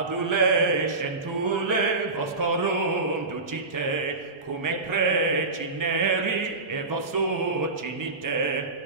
adule scentule vos corum ducite, cum ec preci neri e vos ucinite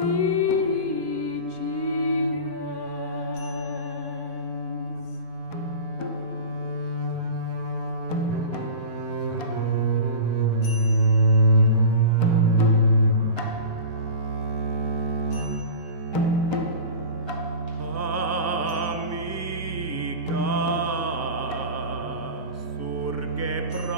Spirit.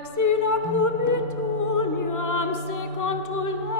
vexilla cubituniam secantulae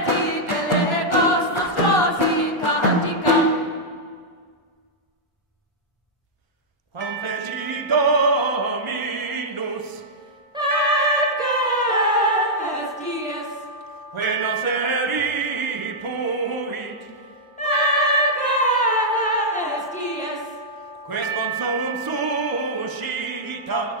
Sansum suscitat.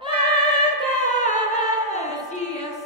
Et esies.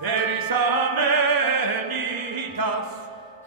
Veris amenitas.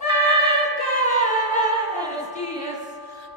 Et esties.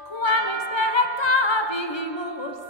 Quam expectavimus.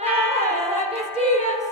Et esties.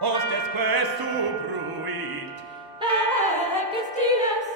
Hostesque subruit. Et esties.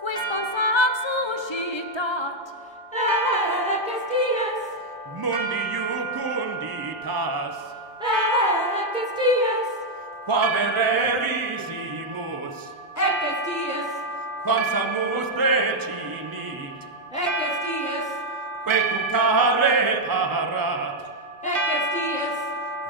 Quisquam sansum suscitat. Et esties. Mundi veritas et ex dies. Quam verisimus et ex dies. Quam samus precinit. Et ex dies. Quae cucare parat. Et ex dies.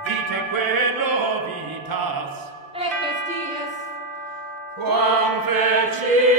Vite quae novitas et ex dies. Quam fecit.